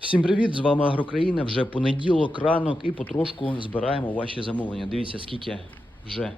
Всім привіт! З вами Агрокраїна. Вже понеділок, ранок і потрошку збираємо ваші замовлення. Дивіться, скільки вже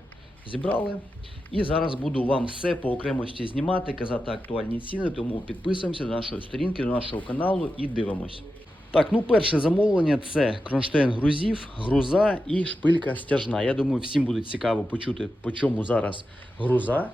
зібрали. І зараз буду вам все по окремості знімати, казати актуальні ціни. Тому підписуємося до нашої сторінки, до нашого каналу і дивимось. Так, ну перше замовлення це кронштейн грузів, груза і шпилька стяжна. Я думаю, всім буде цікаво почути, по чому зараз груза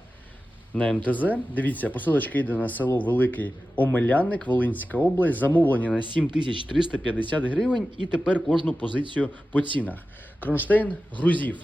на МТЗ. Дивіться, посилочка йде на село Великий Омелянник, Волинська область. Замовлення на 7350 гривень. І тепер кожну позицію по цінах. Кронштейн грузів.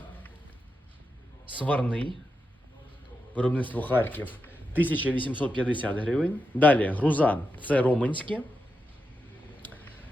Сварний. Виробництво Харків 1850 гривень. Далі груза це Роменське.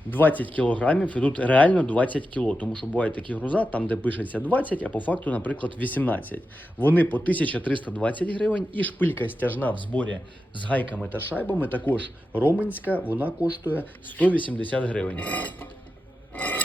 20 кілограмів, і тут реально 20 кіло, тому що бувають такі груза, там де пишеться 20, а по факту, наприклад, 18. Вони по 1320 гривень, і шпилька стяжна в зборі з гайками та шайбами, також роменська, вона коштує 180 гривень.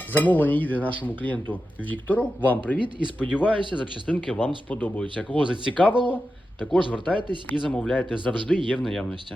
Замовлення їде нашому клієнту Віктору. Вам привіт і сподіваюся, запчастинки вам сподобаються. Кого зацікавило, також звертайтесь і замовляйте. Завжди є в наявності.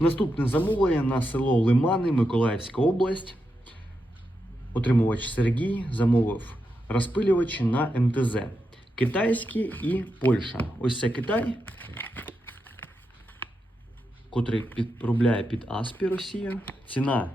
Наступне замовлення на село Лимани, Миколаївська область. Отримувач Сергій замовив розпилювачі на МТЗ. Китайські і Польща. Ось це Китай, котрий підробляє під Аспі Росія. Ціна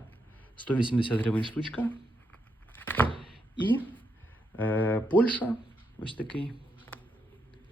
180 гривень штучка. І е, Польща, ось такий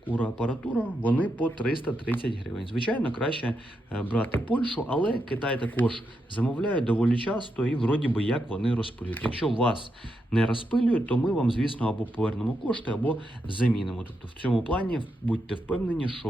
кура апаратура, вони по 330 гривень. Звичайно, краще е, брати Польщу, але Китай також замовляє доволі часто і вроді би як вони розпилюють. Якщо вас не розпилюють, то ми вам, звісно, або повернемо кошти, або замінимо. Тобто в цьому плані будьте впевнені, що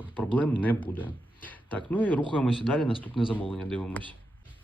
е, проблем не буде. Так, ну і рухаємося далі. Наступне замовлення дивимось.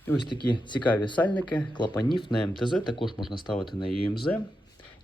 Ось такі цікаві сальники, клапанів на МТЗ, також можна ставити на ЮМЗ.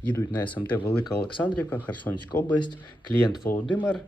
Їдуть на СМТ Велика Олександрівка, Херсонська область, клієнт Володимир.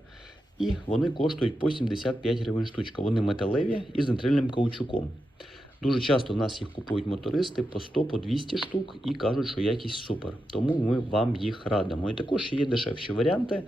І вони коштують по 75 гривень штучка. Вони металеві і з нейтрильним каучуком. Дуже часто в нас їх купують мотористи по 100 по 200 штук і кажуть, що якість супер. Тому ми вам їх радимо. І також є дешевші варіанти.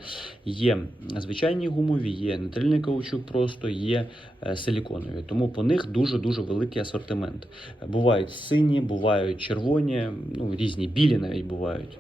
Є звичайні гумові, є нейтрильний каучук, просто є е, силіконові. Тому по них дуже дуже великий асортимент. Бувають сині, бувають червоні, ну різні білі навіть бувають.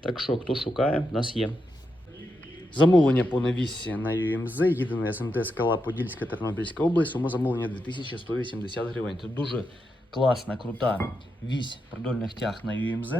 Так що, хто шукає, нас є. Замовлення по навісі на ЮМЗ, на СМТ Скала Подільська Тернопільська область, сума замовлення 2180 гривень. Це дуже класна, крута вісь продольних тяг на ЮМЗ.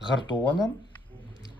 Гартована.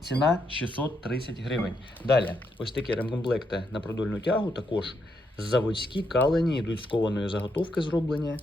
Ціна 630 гривень. Далі, ось такі ремкомплекти на продольну тягу, також заводські, калені, йдуть з кованої заготовки зроблені.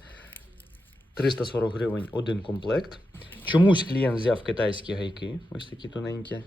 340 гривень один комплект. Чомусь клієнт взяв китайські гайки, ось такі тоненькі,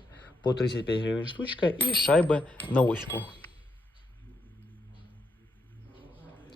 по 35 гривень штучка, і шайби на оську.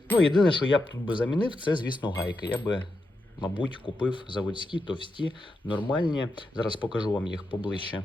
Ну, єдине, що я б тут би замінив, це, звісно, гайки. Я би, мабуть, купив заводські, товсті, нормальні. Зараз покажу вам їх поближче.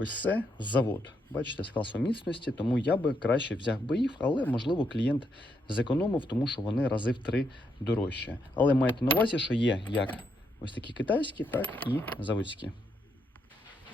Ось це завод. Бачите, з класом міцності, тому я би краще взяв би їх, але можливо клієнт зекономив, тому що вони рази в три дорожче. Але майте на увазі, що є як ось такі китайські, так і заводські.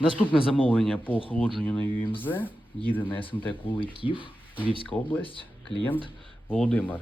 Наступне замовлення по охолодженню на ЮМЗ їде на СМТ Куликів, Львівська область, клієнт Володимир.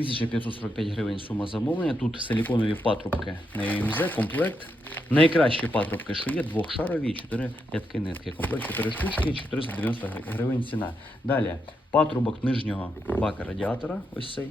1545 гривень сума замовлення. Тут силіконові патрубки на ЮМЗ, комплект. Найкращі патрубки, що є, двохшарові 4 рядки нитки. Комплект 4 штучки, 490 гривень ціна. Далі патрубок нижнього бака радіатора, ось цей.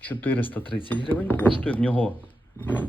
430 гривень коштує. В нього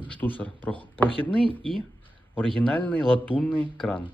штуцер прохідний і оригінальний латунний кран.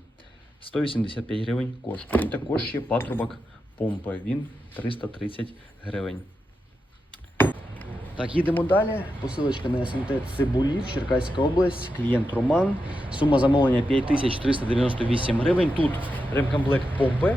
185 гривень коштує. І також є патрубок помпи. Він 330 гривень. Так, їдемо далі. Посилочка на СМТ Цибулів, Черкаська область, клієнт Роман. Сума замовлення 5398 гривень. Тут ремкомплект помпи,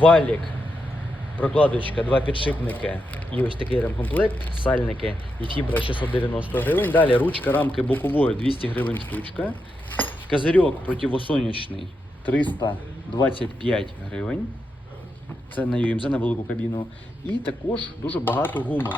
валік, прокладочка, два підшипники і ось такий ремкомплект, сальники і фібра 690 гривень. Далі ручка рамки бокової 200 гривень штучка. Козирьок противосонячний 325 гривень. Це на ЮМЗ на велику кабіну. І також дуже багато гуми.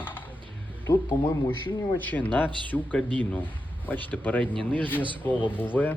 Тут, по-моєму, ущільнювачі на всю кабіну. Бачите, переднє нижнє скло, лобове.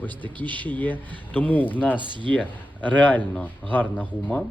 Ось такі ще є. Тому в нас є реально гарна гума.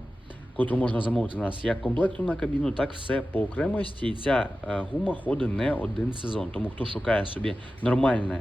котру можна замовити у нас як комплекту на кабіну, так все по окремості. І ця е, гума ходить не один сезон. Тому хто шукає собі нормальні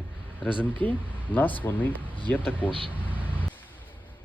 резинки, в нас вони є також.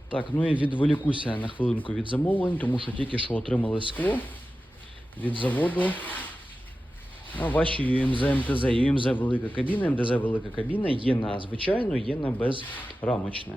Так, ну і відволікуся на хвилинку від замовлень, тому що тільки що отримали скло від заводу на ваші UMZ МТЗ. UMZ велика кабіна, МТЗ велика кабіна, є на звичайну, є на безрамочне.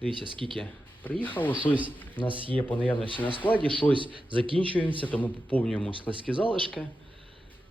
Дивіться, скільки приїхало, щось у нас є по наявності на складі, щось закінчується, тому поповнюємо складські залишки.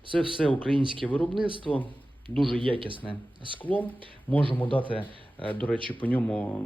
Це все українське виробництво, дуже якісне скло. Можемо дати, е, до речі, по ньому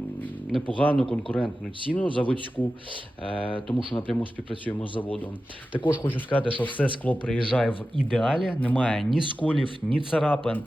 непогану конкурентну ціну заводську, е, тому що напряму співпрацюємо з заводом. Також хочу сказати, що все скло приїжджає в ідеалі, немає ні сколів, ні царапин,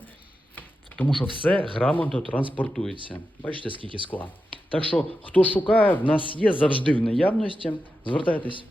тому що все грамотно транспортується. Бачите, скільки скла. Так що, хто шукає, в нас є завжди в наявності. Звертайтесь.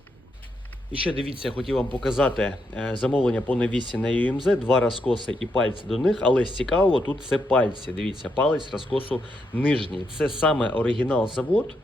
І ще дивіться, я хотів вам показати е, замовлення по навісі на UMZ, два розкоси і пальці до них, але цікаво, тут це пальці. Дивіться, палець розкосу нижній. Це саме оригінал завод.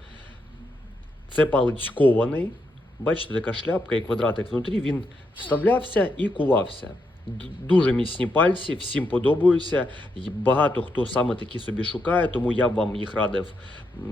Це палець кований. Бачите, така шляпка і квадратик внутрі. Він вставлявся і кувався. Дуже міцні пальці, всім подобаються. Багато хто саме такі собі шукає, тому я б вам їх радив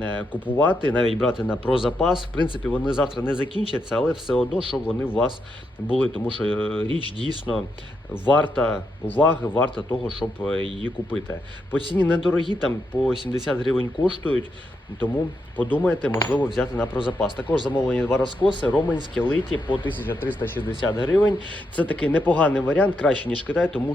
е, купувати, навіть брати на прозапас. В принципі, вони завтра не закінчаться, але все одно, щоб вони у вас були. Тому що е, річ дійсно варта уваги, варта того, щоб е, її купити. По ціні недорогі, там по 70 гривень коштують. Тому подумайте, можливо, взяти на прозапас. Також замовлені два розкоси, романські литі по 1360 гривень. Це такий непоганий варіант, краще ніж Китай, тому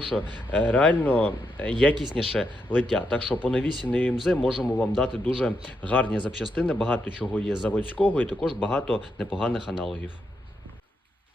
що е, реально е, якісніше летять. Так що по на UMZ можемо вам дати дуже гарні запчастини. Багато чого є заводського, і також багато непоганих аналогів.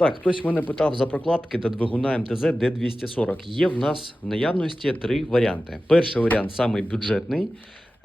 Так, хтось мене питав за прокладки до двигуна МТЗ D240. Є в нас в наявності три варіанти. Перший варіант самий бюджетний.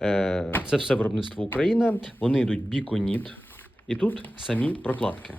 Е, Це все виробництво Україна. Вони йдуть біконіт. І тут самі прокладки.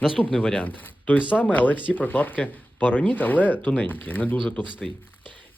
Наступний варіант той самий, але всі прокладки пароніт, але тоненькі, не дуже товстий.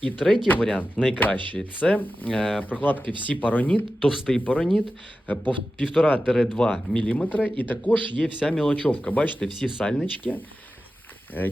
І третій варіант, найкращий, це е, прокладки всі пароніт, товстий пароніт, е, по 1,5-2 мм. І також є вся мілочовка. Бачите, всі сальнички, е,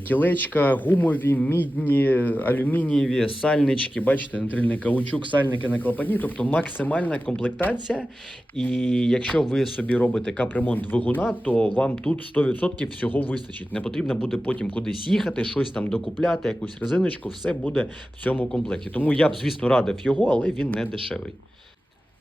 кілечка, гумові, мідні, алюмінієві, сальнички, бачите, нейтрильний каучук, сальники на клапані, тобто максимальна комплектація. І якщо ви собі робите капремонт двигуна, то вам тут 100% всього вистачить. Не потрібно буде потім кудись їхати, щось там докупляти, якусь резиночку, все буде в цьому комплекті. Тому я б, звісно, радив його, але він не дешевий.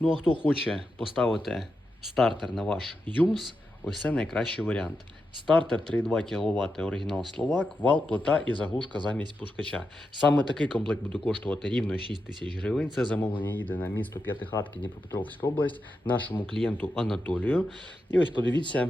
Ну а хто хоче поставити стартер на ваш ЮМС, ось це найкращий варіант. Стартер 3,2 кВт оригінал Словак, вал, плита і заглушка замість пускача. Саме такий комплект буде коштувати рівно 6 тисяч гривень. Це замовлення їде на місто П'ятихатки, Дніпропетровська область, нашому клієнту Анатолію. І ось подивіться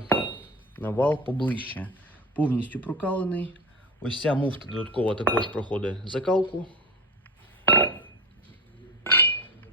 на вал поближче. Повністю прокалений. Ось ця муфта додаткова також проходить закалку.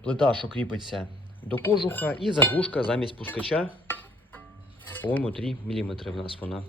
Плита, що кріпиться до кожуха, і заглушка замість пускача. По-моєму, 3 мм в нас вона.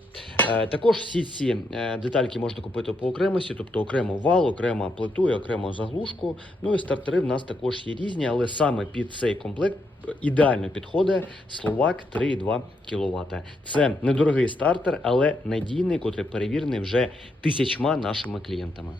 Е, також всі ці е, детальки можна купити по окремості, тобто окремо вал, окремо плиту і окремо заглушку. Ну і стартери в нас також є різні, але саме під цей комплект ідеально підходить Словак 3,2 кВт. Це недорогий стартер, але надійний, котрий перевірений вже тисячма нашими клієнтами.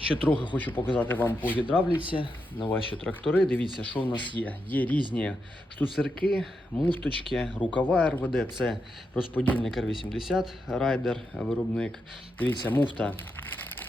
Ще трохи хочу показати вам по гідравліці на ваші трактори. Дивіться, що в нас є. Є різні штуцерки, муфточки, рукава РВД. Це розподільник R80 райдер виробник. Дивіться, муфта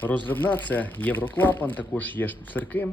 розривна, це євроклапан, також є штуцерки,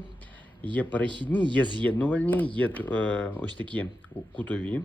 є перехідні, є з'єднувальні, є е, ось такі кутові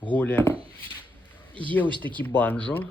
голі. Є ось такі банджо.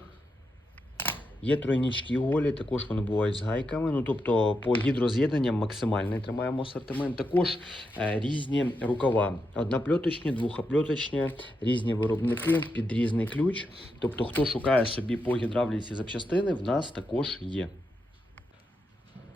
Є тройнічки голі, також вони бувають з гайками. Ну тобто по гідроз'єднанням максимальний тримаємо асортимент. Також е, різні рукава. Однопльоточні, двохопльоточні, різні виробники під різний ключ. Тобто, хто шукає собі по гідравліці запчастини, в нас також є.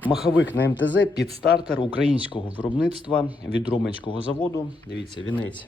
Маховик на МТЗ під стартер українського виробництва від Роменського заводу. Дивіться, вінець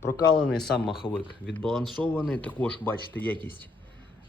прокалений, сам маховик відбалансований. Також бачите якість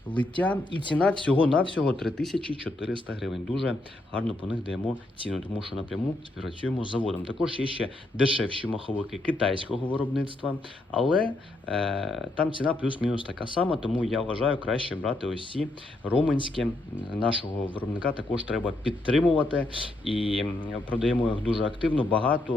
лиття. І ціна всього-навсього 3400 гривень. Дуже гарно по них даємо ціну, тому що напряму співпрацюємо з заводом. Також є ще дешевші маховики китайського виробництва, але е, там ціна плюс-мінус така сама, тому я вважаю краще брати ось ці романські. Нашого виробника також треба підтримувати і продаємо їх дуже активно. Багато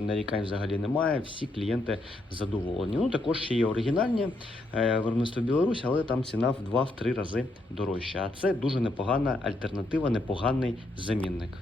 нарікань взагалі немає. Всі клієнти задоволені. Ну також ще є оригінальні е, виробництво Білорусь, але там ціна в 2-3 рази дорожча. А це дуже непогана альтернатива, непоганий замінник.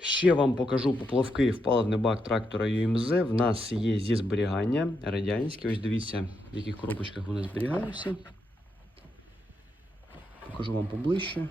Ще вам покажу поплавки в паливний бак трактора UMZ. В нас є зі зберігання радянські. Ось дивіться, в яких коробочках вони зберігаються. Покажу вам поближче.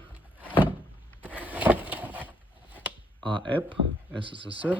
АЕП, СССР,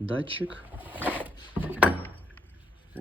датчик.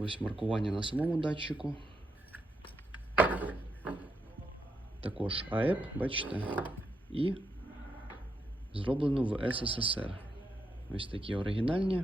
Ось маркування на самому датчику. Також АЕП, бачите, і зроблено в СССР. Ось такі оригінальні.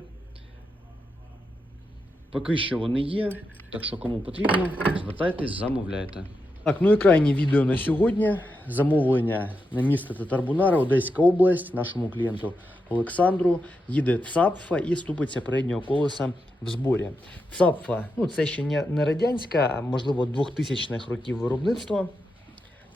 Поки що вони є, так що кому потрібно, звертайтесь, замовляйте. Так, ну і крайнє відео на сьогодні. Замовлення на місто Татарбунара, Одеська область, нашому клієнту Олександру. Їде Цапфа і ступиця переднього колеса в зборі. Цапфа, ну це ще не радянська, а можливо 2000-х років виробництва.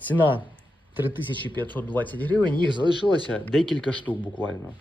Ціна 3520 гривень. Їх залишилося декілька штук буквально.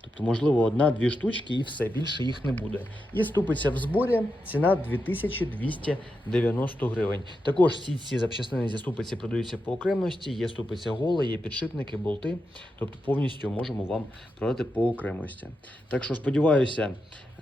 Тобто, можливо, одна-дві штучки і все, більше їх не буде. І ступиться в зборі, ціна 2290 гривень. Також всі ці запчастини зі ступиці продаються по окремості, є ступиця гола, є підшипники, болти. Тобто повністю можемо вам продати по окремості. Так що сподіваюся,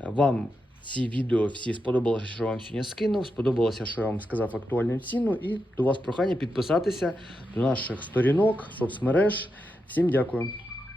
вам ці відео всі сподобалося, що вам сьогодні скинув. Сподобалося, що я вам сказав актуальну ціну. І до вас прохання підписатися до наших сторінок, соцмереж. Всім дякую.